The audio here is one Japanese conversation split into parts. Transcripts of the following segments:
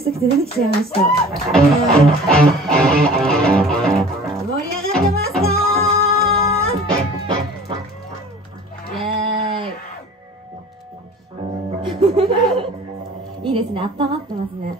したくて出てきちゃいました。盛り上がってますかイエーイ。いいですね、温まってますね。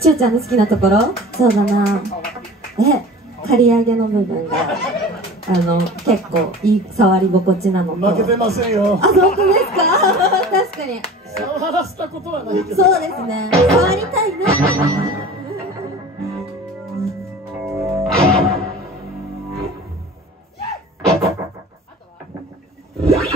ちゅうちゃんの好きなところ？そうだな。え、刈り上げの部分が、あの、結構いい触り心地なのと。負けてませんよあ、本当ですか？確かに。触らせたことはないけどそうですね。触りたいな。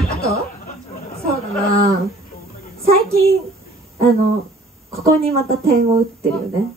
あとそうだな最近、あの、ここにまた点を打ってるよね。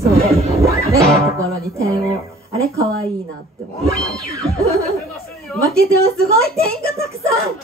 そう。目のところに点を。れ可愛いなって思う。負けてもすごい点がたくさん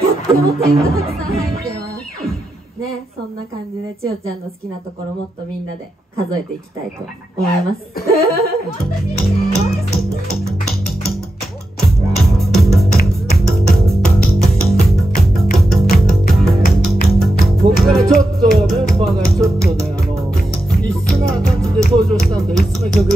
とっても点がたくさん入ってます。ね、そんな感じで、千代ちゃんの好きなところもっとみんなで数えていきたいと思います。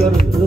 Thank you.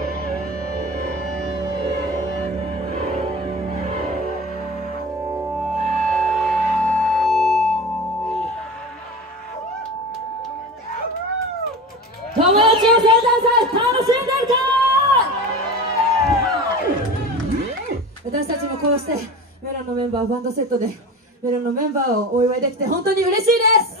ロンのメンバーバンドセットでメロンのメンバーをお祝いできて本当に嬉しいです。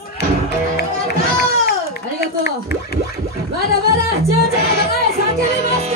ありがとう。まだまだちゅうちゃんの前叫びます。